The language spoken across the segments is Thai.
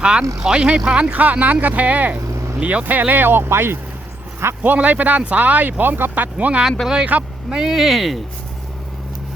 ผ่าน ถอยให้ผ่านขะนั้นกระแทเหลียวแท่เล่ออกไป หักพวงมาลัยไปด้านซ้าย พร้อมกับตัดหัวงานไปเลยครับ นี่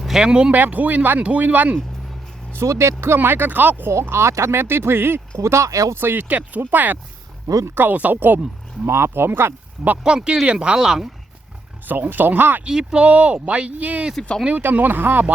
แทงมุมแบบทูอินวันทูอินวัน สูตรเด็ดเครื่องหมายกันค้าของอาจารย์แมนติดผีคูต้า LC 708รุ่นเก่าเสากลม มาพร้อมกัน บักกล้องกี้เลียนผ่านหลัง 225 e pro ใบ 22 นิ้วจำนวน 5 ใบ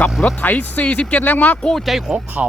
กับรถไถ 47 แรงม้าคู่ใจของเขา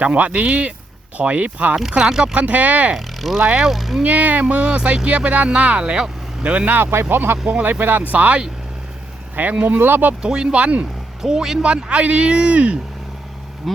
จังหวะนี้ถอยผ่านขนานกับคันแท้แล้วแง่มือใส่เกียร์ไปด้านหน้าแล้ว เดินหน้าไปพร้อมหักพวงมาลัยไปด้านซ้ายแทงมุมระบบทูอินวันทูอินวันไอดี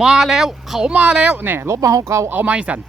มาแล้วเขามาแล้วเนี่ยลบมาของเขาเอาไม้สัน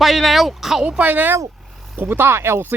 ไปแล้วเขาไปแล้วคูต้า LC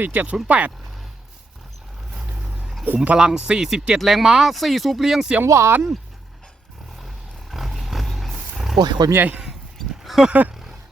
708 ขุมพลัง 47 แรงม้า 4 สูบเรียงเสียงหวาน อ้ยคอยเมีย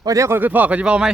โอ้ยเดี๋ยวคอยขึ้นพ่อเขาจะเบาไหม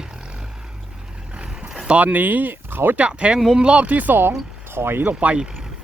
ตอนนี้เขาจะแทงมุมรอบที่สองถอยลงไป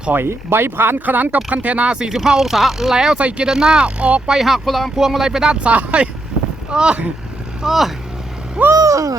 ถอยใบผ่านขนานกับคันเทนา 45 องศา แล้วใส่เกียร์ด้านหน้า ออกไปหักพลังพวงอะไรไปด้านซ้ายโอ้ยโอ้ยโอ้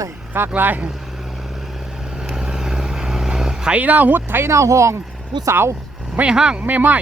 ยคากไรไถหน้าหุดไถหน้าหอง ผู้สาว ไม่ห้าง ไม่ไม้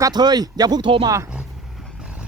กระเทย อย่าเพิ่งโทรมา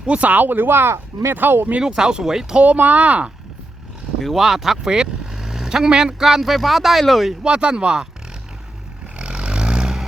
ผู้สาวหรือว่าแม่เท่ามีลูกสาวสวยโทรมา หรือว่าทักเฟซช่างแมนการไฟฟ้าได้เลยว่าสั้นว่า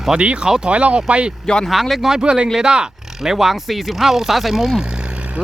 ตอนนี้เขาถอยล่องออกไปหย่อนหางเล็กน้อยเพื่อเล็งเรดาร์และวาง 45 องศาใส่มุม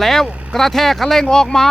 แล้วกระแทกคันเร่งออกมา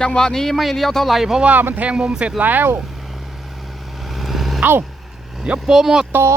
จังหวะนี้ไม่เลี้ยวเท่าไหร่เพราะว่ามันแทงมุมเสร็จแล้ว เอาเดี๋ยวโปรโมทต่อ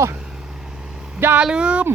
อย่าลืม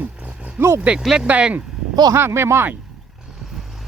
ลูกเด็กเล็กแดงพ่อห้างแม่ไม้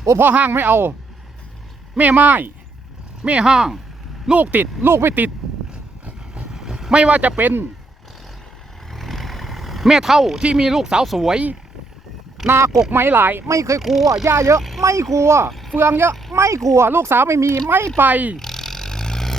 โอ้พ่อห้างไม่เอา แม่ไม้แม่ห้าง ลูกติด ลูกไม่ติด ไม่ว่าจะเป็น แม่เท่าที่มีลูกสาวสวย นากกไม้หลาย ไม่เคยกลัวหญ้าเยอะ ไม่กลัว เฟืองเยอะ ไม่กลัว ลูกสาวไม่มีไม่ไป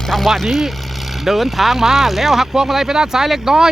จังหวะนี้เดินทางมาแล้วหักพวงมาลัยไปด้านซ้ายเล็กน้อย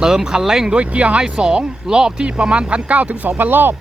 เติมคันเร่งด้วยเกียร์ไฮสองรอบที่ประมาณพันเก้าถึงสองพันรอบ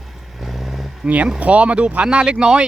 เหงียนคอมาดูผ่านหน้าเล็กน้อย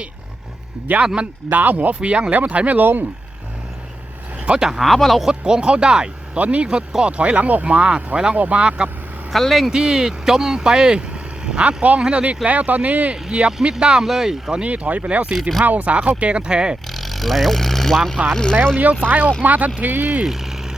ญาติมันด่าหัวเฟียงแล้วมันถ่ายไม่ลง เขาจะหาว่าเราคดโกงเขาได้ ตอนนี้ก็ถอยหลังออกมา ถอยหลังออกมากับคันเร่งที่จมไป หากองไฮดรอลิกแล้ว ตอนนี้เหยียบมิดด้ามเลย ตอนนี้ถอยไปแล้ว 45 องศาเข้าเกกันแทแล้ววางผ่านแล้วเลี้ยวซ้ายออกมาทันที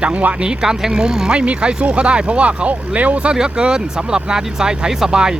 จังหวะนี้การแทงมุมไม่มีใครสู้เขาได้ เพราะว่าเขาเร็วซะเหลือเกินสำหรับนาดินทรายไถสบาย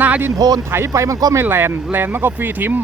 นาดินโพนไถไปมันก็ไม่แลนแลนมันก็ฟรีทิม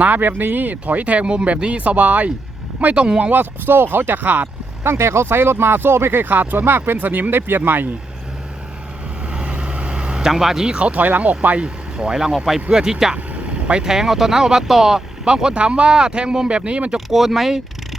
นาแบบนี้ถอยแทงมุมแบบนี้สบาย ไม่ต้องห่วงว่าโซ่เขาจะขาด ตั้งแต่เขาใส่รถมาโซ่ไม่เคยขาดส่วนมากเป็นสนิมได้เปลี่ยนใหม่ จังหวะนี้เขาถอยหลังออกไป ถอยหลังออกไปเพื่อที่จะไปแทงเอาตอนนั้นออกมาต่อบางคนถามว่าแทงมุมแบบนี้มันจะโกนไหม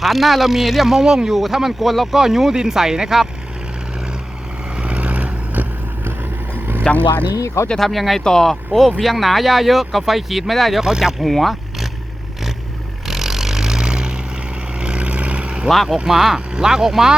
ผ่านหน้าเรามีเลี่ยมม่วงๆอยู่ ถ้ามันโกนเราก็ยูดินใส่นะครับ จังหวะนี้เขาจะทำยังไงต่อ โอ้เพียงหนาหญ้าเยอะกับไฟขีดไม่ได้เดี๋ยวเขาจับหัว ลากออกมา ลากออกมา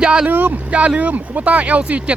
อย่าลืม อย่าลืมคูปต้า LC7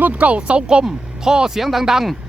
รุ่นเก่าเสากลมท่อเสียงดัง ๆ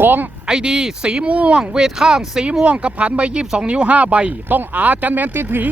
กองไอดีสีม่วง เวทข้างสีม่วงกับผันใบยี่สองนิ้วห้าใบ ต้องอาจันแมนติดผี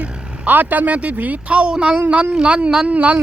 อาจันแมนติดผีเท่านั้นนั้นนั้นนั้นนั้น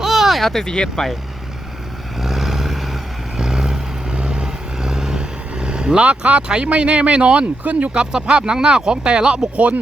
เอ้ยเอาแต่สีเฮ็ดไป ราคาไถไม่แน่ไม่นอน ขึ้นอยู่กับสภาพหนังหน้าของแต่ละบุคคล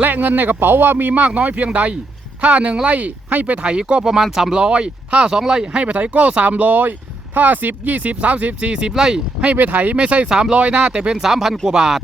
และเงินในกระเป๋าว่ามีมากน้อยเพียงใด ถ้าหนึ่งไร่ให้ไปไถก็ประมาณ 300 ถ้าสองไร่ให้ไปไถก็300 ถ้า 10 20 30 40 ไร่ ให้ไปไถไม่ใช่ 300นะแต่เป็น 3,000 กว่าบาท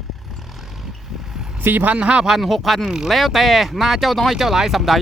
4,000 5,000 6,000 แล้วแต่นาเจ้าน้อยเจ้าหลายสำใด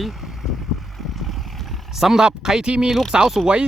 สำหรับใครที่มีลูกสาวสวย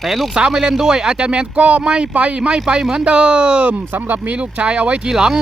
แต่ลูกสาวไม่เล่นด้วย อาจารย์แมนก็ไม่ไปไม่ไปเหมือนเดิมสำหรับมีลูกชายเอาไว้ทีหลัง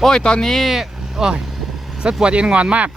โอ้ยตอนนี้ โอ้ยสะปวดเอ็นงอนมาก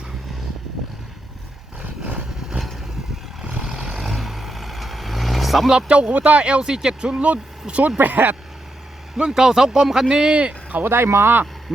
สำหรับเจ้าคูต้า LC70 รุ่น 08 รุ่นเก่าเสากลมคันนี้ เขาได้มา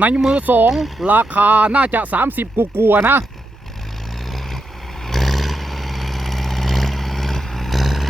ในมือสองราคาน่าจะ 30 กูกลัวนะ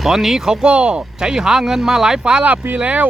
ตอนนี้เขาก็ใช้หาเงินมาหลายฟ้าลาปีแล้ว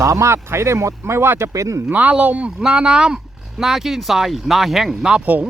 สามารถไถได้หมดไม่ว่าจะเป็นนาลม นาน้ำ นาขี้ดินทราย นาแห้ง นาผง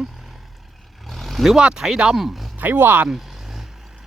หรือว่าไถดำ ไถหวาน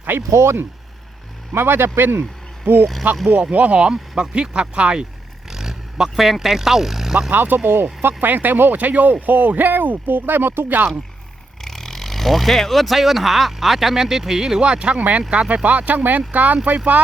ไถโพนไม่ว่าจะเป็นปลูกผักบัวหัวหอม บักพริกผักพายบักแฟงแตงเต้า บักพร้าวส้มโอ ฟักแฟงแตงโมชัยโยโฮเฮลปลูกได้หมดทุกอย่าง โอเค เอิ้นใส่เอิ้นหา อาจารย์แมนติดผีหรือว่าช่างแมนการไฟฟ้า ช่างแมนการไฟฟ้า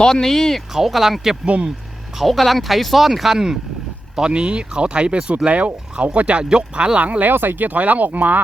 ตอนนี้เขากำลังเก็บมุม เขากำลังไถซ่อนคัน ตอนนี้เขาไถไปสุดแล้ว เขาก็จะยกผานหลังแล้วใส่เกียร์ถอยหลังออกมา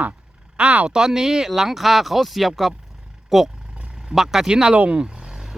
อ้าว ตอนนี้หลังคาเขาเสียบกับกก บักกะถินอลง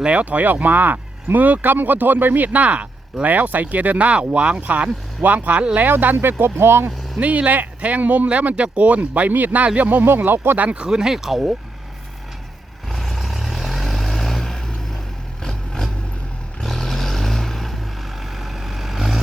แล้วถอยออกมา มือกำคอนโทรลใบมีดหน้า แล้วใส่เกียร์เดินหน้าวางผาน วางผานแล้วดันไปกบหอง นี่แหละแทงมุมแล้วมันจะโกนใบมีดหน้าเลี่ยมม่งๆเราก็ดันคืนให้เขา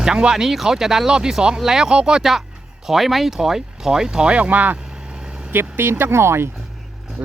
จังหวะนี้เขาจะดันรอบที่สองแล้วเขาก็จะถอยไหมถอยถอยถอยออกมา เก็บตีนจักหน่อย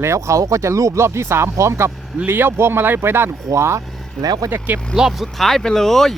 แล้วเขาก็จะลูบรอบที่สามพร้อมกับเลี้ยวพวงมาลัยไปด้านขวา แล้วก็จะเก็บรอบสุดท้ายไปเลย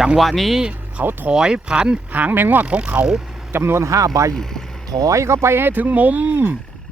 จังหวะนี้เขาถอยผ่านหางแมงงอดของเขาจำนวนห้าใบถอยเข้าไปให้ถึงมุม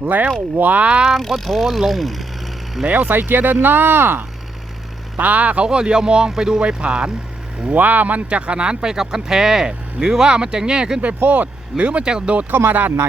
แล้ววางคอนโทรลลง แล้วใส่เกียร์เดินหน้า ตาเขาก็เลี้ยวมองไปดูใบผาน ว่ามันจะขนานไปกับคันแท หรือว่ามันจะแง่ขึ้นไปโพด หรือมันจะโดดเข้ามาด้านใน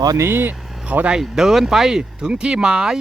ตอนนี้เขาได้เดินไปถึงที่หมาย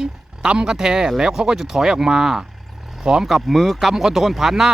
ตำกันแทแล้วเขาก็จะถอยออกมาพร้อมกับมือกำคอนโทรลผ่านหน้า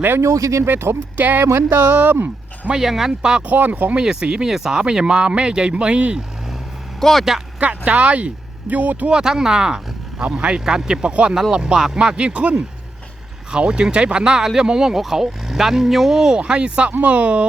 แล้วยูคิดินไปถมแกเหมือนเดิม ไม่อย่างนั้นปลาค้อนของไม่ใช่สีไม่ใช่สาไม่ใช่มาแม่ใหญ่ม่ก็จะกระจายอยู่ทั่วทั้งนาทำให้การเก็บปลาค้อนนั้นลำบากมากยิ่งขึ้น เขาจึงใช้ผ่านหน้าอันเรียมม่วงของเขา ดันยูให้เสมอ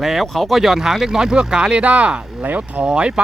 แล้วเขาก็หย่อนหางเล็กน้อยเพื่อกาเรดาแล้วถอยไป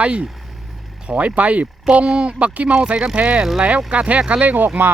ถอยไปปงบักขี้เมาใส่กันแทแล้วกระแทกคันเร่งออกมา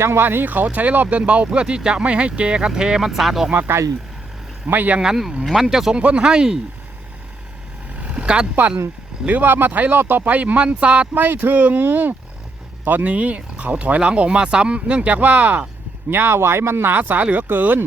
จังหวะนี้เขาใช้รอบเดินเบาเพื่อที่จะไม่ให้เกกันเทมันสาดออกมาไกล ไม่อย่างนั้นมันจะส่งผลให้ การปั่นหรือว่ามาไถรอบต่อไปมันสาดไม่ถึง ตอนนี้เขาถอยหลังออกมาซ้ำเนื่องจากว่า หญ้าหวมันหนาสาเหลือเกิน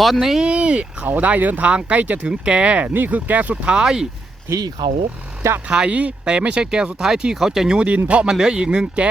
ตอนนี้เขาได้เดินทางใกล้จะถึงแก นี่คือแกสุดท้าย ที่เขาจะไถ แต่ไม่ใช่แกสุดท้ายที่เขาจะยูดิน เพราะมันเหลืออีกหนึ่งแก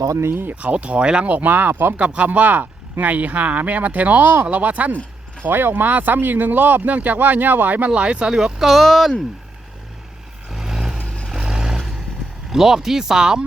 ตอนนี้เขาถอยลังออกมา พร้อมกับคำว่าไงหาแม่มันเทนอละว่าท่านถอยออกมาซ้ำอีกหนึ่งรอบ เนื่องจากว่าหญ้าหวมันไหลเสเหลือเกิน รอบที่สาม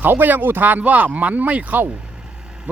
เขาก็ยังอุทานว่ามันไม่เข้า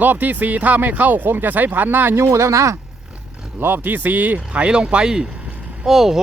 รอบที่สี่ถ้าไม่เข้าคงจะใช้ผ่านหน้ายู่แล้วนะ รอบที่สี่ไถลงไป โอ้โห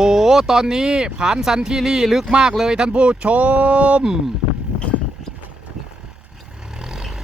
ตอนนี้ผ่านซันที่รี่ลึกมากเลยท่านผู้ชม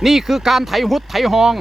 นี่คือการไถหุดไถหอง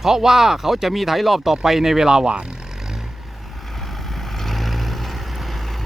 เพราะว่าเขาจะมีไถรอบต่อไปในเวลาหวาน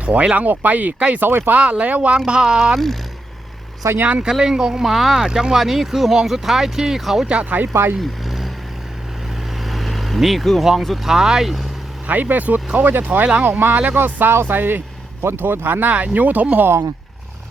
ถอยหลังออกไปใกล้เสาไฟฟ้าแล้ววางผ่านสัญญาณคันเร่งออกมา จังหวะนี้คือหองสุดท้ายที่เขาจะไถไป นี่คือห้องสุดท้ายไถไปสุดเขาก็จะถอยหลังออกมา แล้วก็ซาวใส่คนโทรลผ่านหน้ายูถมห้อง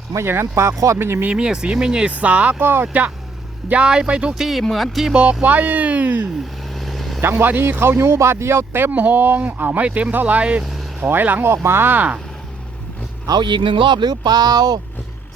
ไม่อย่างนั้นปลาคอดไม่ยังมีไม่ใช่สีไม่ใช่สาก็จะย้ายไปทุกที่เหมือนที่บอกไว้ จังหวะนี้เขายูบาทเดียวเต็มห้องอ้าวไม่เต็มเท่าไหร่ถอยหลังออกมา เอาอีกหนึ่งรอบหรือเปล่า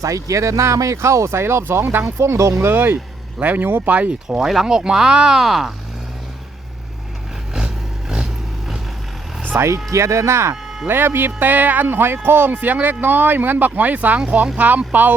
ใส่เกียร์เดินหน้าไม่เข้าใส่รอบสองดังฟ้งดงเลย แล้วยูไปถอยหลังออกมา ใส่เกียร์เดินหน้า แล้วบีบแต่อันหอยโค้งเสียงเล็กน้อย เหมือนบักหอยสังของพามเป่า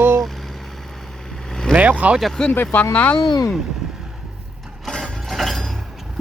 แล้วเขาจะขึ้นไปฝั่งนั้น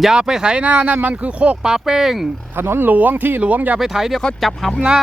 อย่าไปไถหน้านั่นมันคือโคกป่าเป้ง ถนนหลวงที่หลวงอย่าไปไถเดี๋ยวเขาจับหำนะ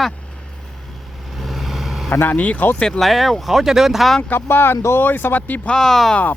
ขณะนี้เขาเสร็จแล้วเขาจะเดินทางกลับบ้านโดยสวัสดิภาพ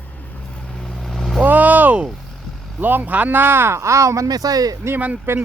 โอ้ลองผ่านหน้า อ้าว มันไม่ใช่ นี่มันเป็น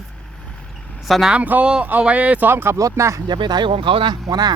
สนามเขาเอาไว้ซ้อมขับรถนะ อย่าไปไถของเขานะหัวหน้า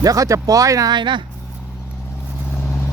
เดี๋ยวเขาจะปล่อยนายนะ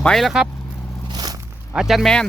ไปแล้วครับ อาจารย์แมน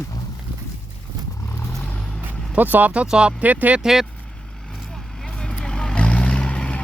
ทดสอบทดสอบเทสเทสเทส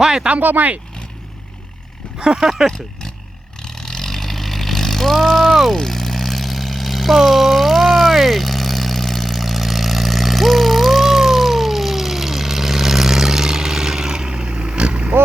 ว่ายตามก็ไม่โอ้โอ้ยวู้ โอ้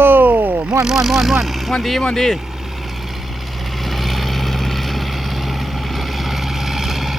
ม่วนม่วนม่วนม่วนม่วนดีม่วนดี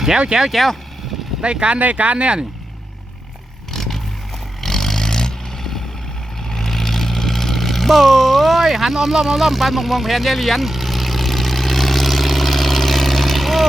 แจวแจวแจวได้การได้การเนี่ยนี่เบยหันอ้อมล้อมอ้อมล้อมปันมองมองแผนยายเหรียญโอ้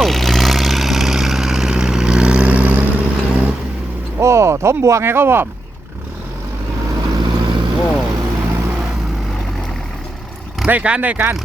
โอ้ถมบวกไงเขาบอกโอ้ ได้การได้การ